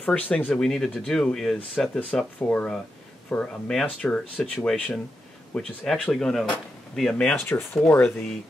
the first things that we needed to do is set this up for, uh, for a master situation, which is actually going to be a master for the,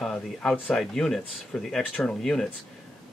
uh, the outside units, for the external units.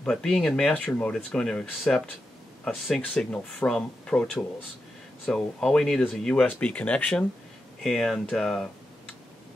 But being in master mode, it's going to accept a sync signal from Pro Tools. So all we need is a USB connection, and uh,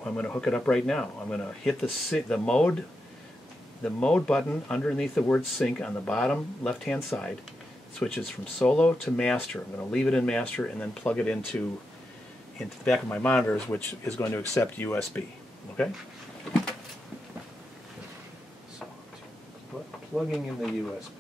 I'm going to hook it up right now. I'm going to hit the, the mode the mode button underneath the word sync on the bottom left hand side switches from solo to master. I'm going to leave it in master and then plug it into into the back of my monitors which is going to accept USB. Okay? So plugging in the USB.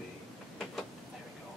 There we go.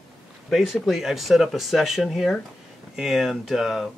Basically I've set up a session here and uh,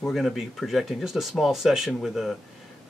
we're going to be projecting just a small session with a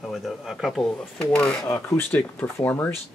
with a, a couple four acoustic performers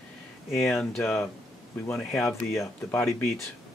and uh, we want to have the uh, the BodyBeat uh,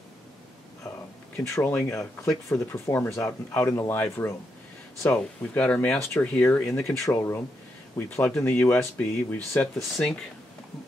controlling a click for the performers out in, out in the live room. So we've got our master here in the control room. We plugged in the USB. We've set the sync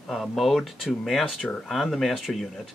uh, mode to master on the master unit.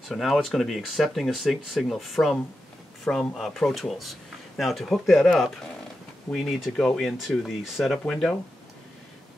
So now it's going to be accepting a sync signal from from uh, Pro Tools. Now to hook that up, we need to go into the setup window,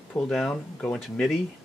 pull down, go into MIDI,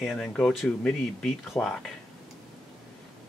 and then go to MIDI beat clock.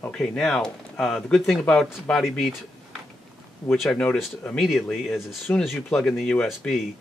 Okay, now uh, the good thing about BodyBeat, which I've noticed immediately, is as soon as you plug in the USB,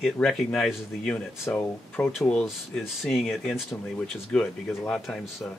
it recognizes the unit. So Pro Tools is seeing it instantly, which is good because a lot of times uh,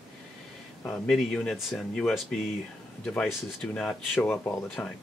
uh, MIDI units and USB devices do not show up all the time.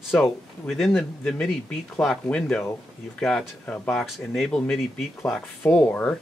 So within the, the MIDI beat clock window, you've got a box Enable MIDI Beat Clock 4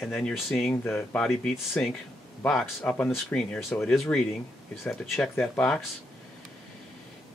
and then you're seeing the BodyBeat sync box up on the screen here. So it is reading. You just have to check that box.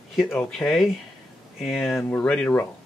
Hit OK and we're ready to roll.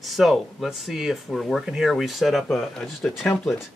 So let's see if we're working here. We've set up a, a just a template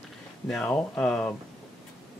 now uh,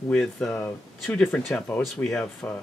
with uh, two different tempos. We have uh,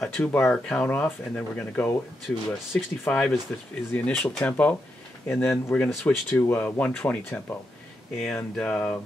a two bar count off and then we're going to go to uh, 65 is the, is the initial tempo and then we're going to switch to uh, 120 tempo. And uh,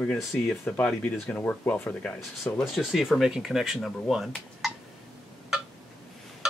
we're going to see if the BodyBeat is going to work well for the guys. So let's just see if we're making connection number one.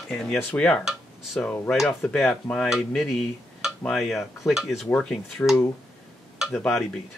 And yes, we are. So right off the bat, my MIDI, my uh, click is working through the BodyBeat.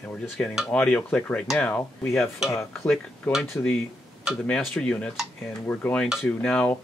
And we're just getting audio click right now. We have uh, click going to the to the master unit, and we're going to now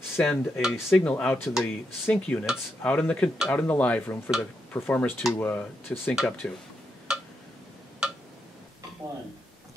send a signal out to the sync units out in the out in the live room for the performers to uh, to sync up to.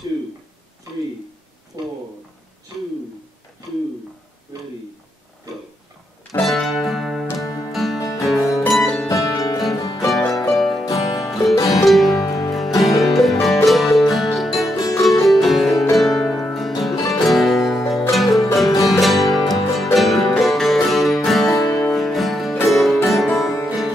two, three, four,